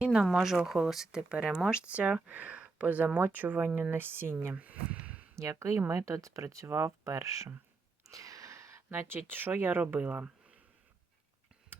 Нам можу оголосити переможця по замочуванню насіння. Який метод спрацював першим? Значить, що я робила?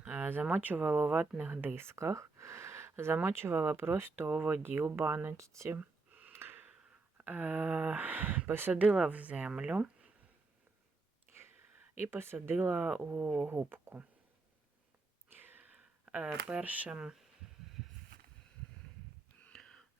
Е, Замочувала у ватних дисках, замочувала просто у воді у баночці, Е, посадила в землю і посадила у губку. Е, Першим,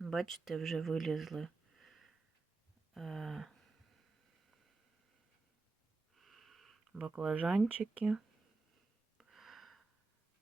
бачите, вже вилізли е, баклажанчики.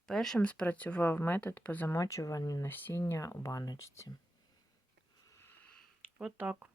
Першим спрацював метод по замочуванню насіння у баночці. Отак.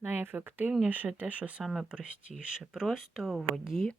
Найефективніше те, що саме простіше. Просто у воді,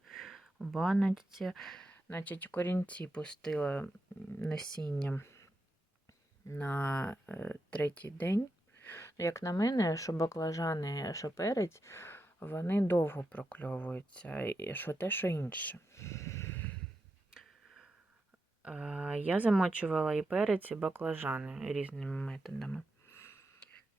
у баночці. Значить, корінці пустила насіння на е, третій день. Як на мене, що баклажани, що перець, вони довго прокльовуються, що те, що інше. Я замочувала і перець, і баклажани різними методами.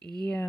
І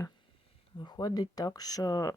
виходить так, що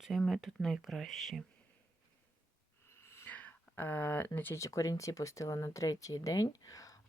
цей метод найкращий. Е, Значить, корінці пустила на третій день,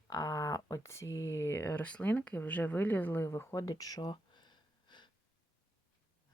а оці рослинки вже вилізли, виходить, що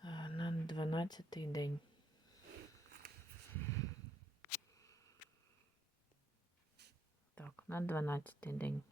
е, на 12-й день. Так, на 12-й день.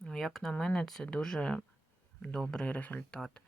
Ну, як на мене, це дуже добрий результат.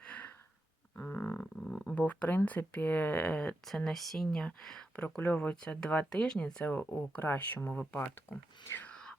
Бо, в принципі, е, це насіння прокульовується два тижні, це у- кращому випадку.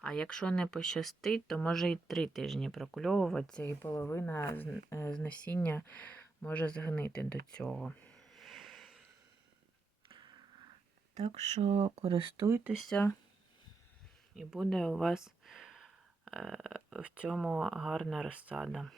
А якщо не пощастить, то може і три тижні прокульовуватися, і половина з- е, насіння може згнити до цього. Так що користуйтеся, і буде у вас е, в цьому гарна розсада.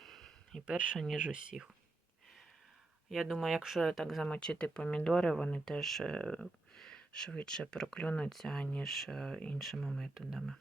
І перша, ніж усіх. Я думаю, якщо так замочити помідори, вони теж е, швидше проклюнуться, ніж е, іншими методами.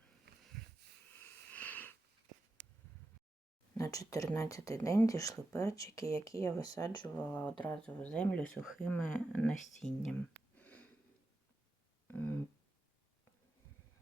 На 14-й день зійшли перчики, які я висаджувала одразу в землю сухими насінням.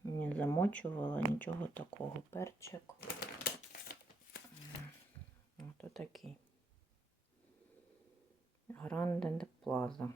Не замочувала нічого такого. Перчик. Гранде Плаза.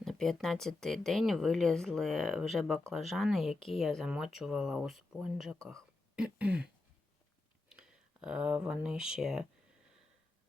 На 15-й день вилізли вже баклажани, які я замочувала у спонжиках. Е, Вони ще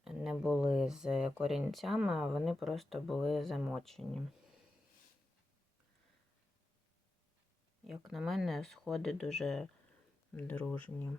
не були з корінцями, а вони просто були замочені. Як на мене, сходи дуже дружні.